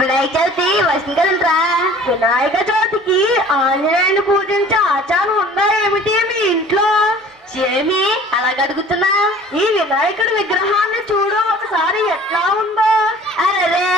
ఇప్పుడైతే అది చవితి వినాయక చవితికి ఆంజనేయుని పూజించే ఆచారం ఉందా ఏమిటి మీ ఇంట్లో? ఏమి? అలా అడుగుతున్నా ఈ వినాయకుడి విగ్రహాన్ని చూడు ఒకసారి ఎట్లా ఉందో. అరే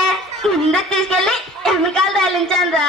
కిందకి తీసుకెళ్ళి ఎన్నికాలు తగిలించానురా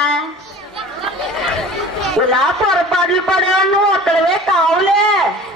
ఇలా పొరపాట్లు పడేవాళ్ళు అక్కడవే కావులే.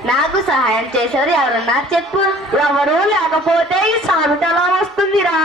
నాకు సహాయం చేసేవారు ఎవరన్నారు చెప్పు. ఎవరు లేకపోతే ఈ సామెత ఎలా వస్తుందిరా?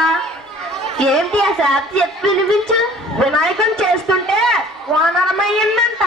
ఏంటి ఆ సామెత చెప్పు వినిపించు? వినాయకుని చేస్తుంటే వానరమయ్యిందంట.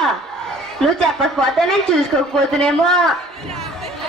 నువ్వు చెప్పకపోతే నేను చూసుకోకపోతున్నామో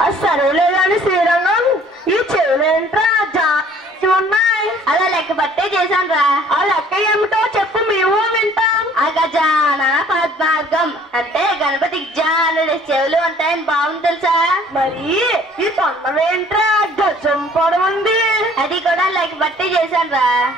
అది సరేలే కానీ శ్రీరంగం ఈ చెవులేంట్రా జాస్తి ఉన్నాయి. అలా లెక్క పట్టే చేశాను రా. ఆ లెక్క ఏమిటో చెప్పు మేము వింటాం. అగజాన పద్మార్గం. అంటే గణపతి జాన చెవులు ఉంటాయని బాగుంది తెలుసా? మరి ఈ తొండవేంట్రా గజం పొడవుంది? అది కూడా లెక్క పట్టే చేశాను రా.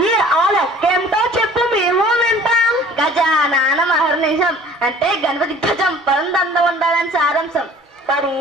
ఆ లెక్క ఏమిటో చెప్పు మేము వింటాం. గజానాన మహర్నిషం అంటే గణపతి గజం పరందంద ఉండాలని సారాంశం. మరి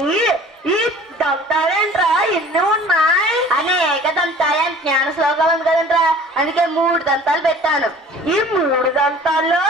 ఈ దంతాలేంట్రా? ఎన్ని ఉన్నాయి? అనేక అని జ్ఞాన శ్లోకాలు ఉంది కదంట్రా. అందుకే మూడు దంతాలు పెట్టాను. ఈ మూడు దంతాల్లో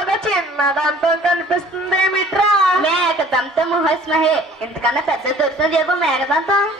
ఒక చిన్న దంతం కనిపిస్తుంది ఏమిట్రా? మేక దంతం ముహస్మహే ఇంతకన్నా పెద్ద దొరికిన చెప్పు మేక దంతం.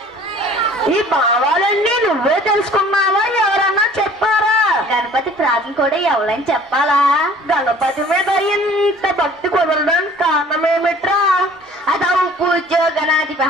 ఈ భావాలన్నీ నువ్వే తెలుసుకున్నావా? కూడా ఎవరైనా చెప్పాలా? గణపతి మీద ఇంత భక్తి కుదరడానికి కారణం ఏమిట్రా అదవు పూజ్యో గణాధిప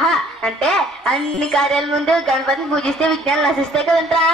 అంటే అన్ని కార్యాల ముందు గణపతిని పూజిస్తే విజ్ఞానం నశిస్తే కదంట్రా?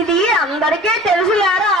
ఇది అందరికీ తెలుసులేరా?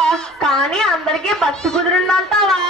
కానీ అందరికీ భక్తి కుదిరిందంటావా?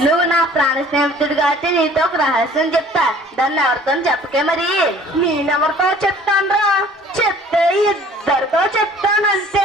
నువ్వు నా ప్రాణ స్నేహితుడు కాబట్టి నీతో ఒక రహస్యం చెప్తా. దాన్ని ఎవరితో చెప్పకే మరి? నేనెవరితో చెప్తానురా? చెప్తే ఇద్దరితో చెప్తానంటే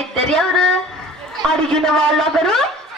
ఇద్దరు ఎవరు అడిగిన వాళ్ళొకరు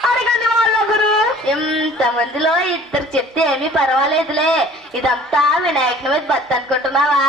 అడగని వాళ్ళొకరు. ఇంత మందిలో ఇద్దరు చెప్తే ఏమీ పర్వాలేదులే. ఇదంతా వినాయకుని మీద భక్తి అనుకుంటున్నావా?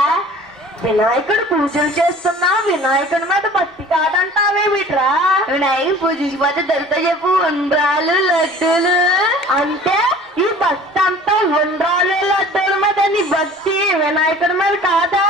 వినాయకుడు పూజలు చేస్తున్నా వినాయకుడి మీద భక్తి కాదంటావేమిట్రా వినాయకుడు పూజించిపోతే దొరుకుతా చెప్పు ఉండ్రాలు లడ్డూలు. అంటే ఈ భక్తి అంతా ఉండ్రాలు లడ్డూల మీద నీ భక్తి వినాయకుడి మీద కాదా?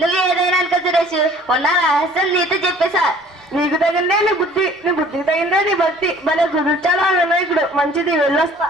నువ్వు ఏదైనా అనుకో సురేష్ ఉన్న రహస్యం నీతో చెప్పేసా. నీకు తగిందే నీ బుద్ధి నీ బుద్ధికి తగిందే నీ భక్తి. భలే కుదుర్చాలా వినాయకుడు. మంచిది వెళ్ళొస్తా.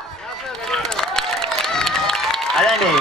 అదండి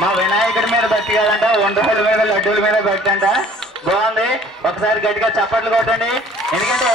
మా వినాయకుడి మీద భక్తి కాదంట వంటల మీద లడ్డూల మీద భక్తి అంట. బాగుంది. ఒకసారి గట్టిగా చప్పట్లు కొట్టండి. ఎందుకంటే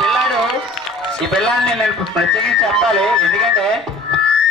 పిల్లాడు ఈ పిల్లాడిని నేను ప్రత్యేకించి చెప్పాలి. ఎందుకంటే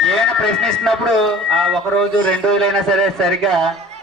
ఏమైనా ప్రశ్నిస్తున్నప్పుడు ఆ ఒక రోజు రెండు రోజులైనా సరే సరిగ్గా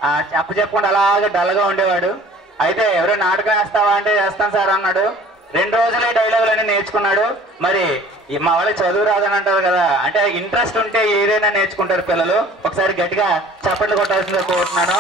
ఆ చెప్ప చెప్పకుండా అలాగే డల్గా ఉండేవాడు. అయితే ఎవరో నాటకం వేస్తావా అంటే వేస్తాను సార్ అన్నాడు. రెండు రోజులే డైలాగులు నేర్చుకున్నాడు. మరి మా వాళ్ళకి చదువు రాదని అంటారు కదా అంటే ఇంట్రెస్ట్ ఉంటే ఏదైనా నేర్చుకుంటారు పిల్లలు. ఒకసారి గట్టిగా చప్పట్లు కొట్టాల్సిందిగా కోరుతున్నాను.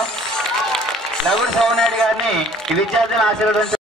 నవ్వుడు సోమనాయుడు గారిని ఈ విద్యార్థులను ఆశీర్వదించారు